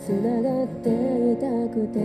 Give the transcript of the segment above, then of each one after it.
繋がっていたくて。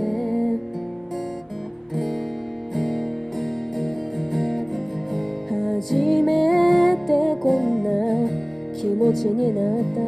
初めてこんな気持ちになった。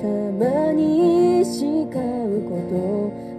たまに誓うこと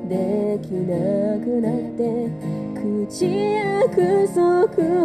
できなくなって。口約束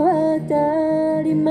は当たり前。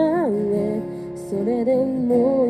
それでも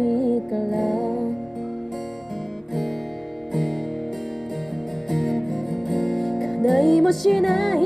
もしない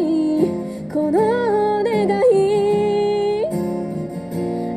この願い。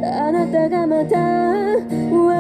あなたがまた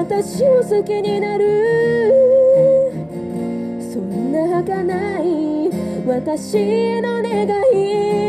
私を好きになる。そんな儚い私の願い。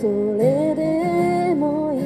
それでもいい。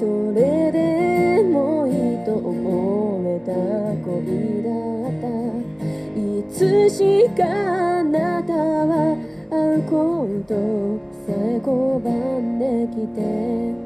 それでもいいと思えた恋だった。いつしかあなたは会うことさえ拒んできて。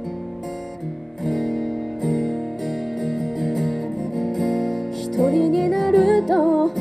と考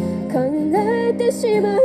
えてしまう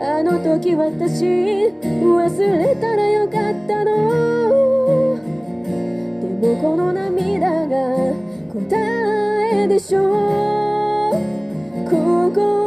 あの時私忘れたらよかったの。でもこの涙が答えでしょう。心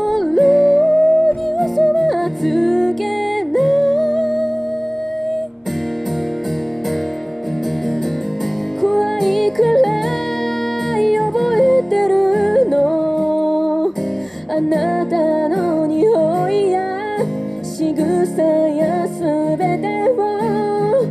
あなたの匂いや仕草やすべてを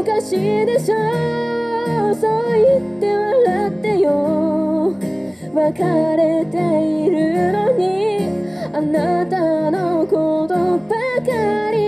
おかしいでしょそう言って笑ってよ。別れているのにあなたのことばかり。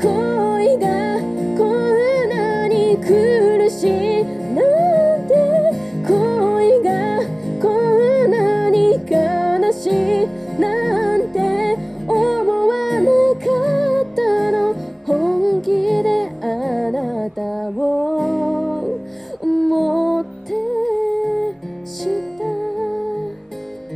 恋がこんなに苦し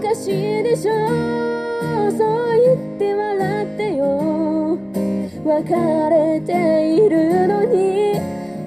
かしいでしょ。そう言って笑ってよ。別れているのに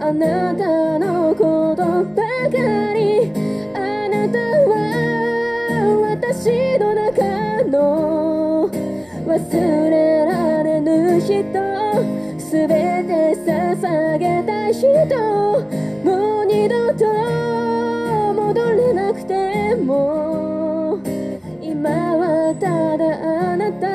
あなたのことばかり。あなたは私の中の忘れられぬ人。すべて捧げた人。もう二度と戻れなくても。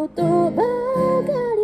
ことばかり。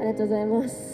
ありがとうございます。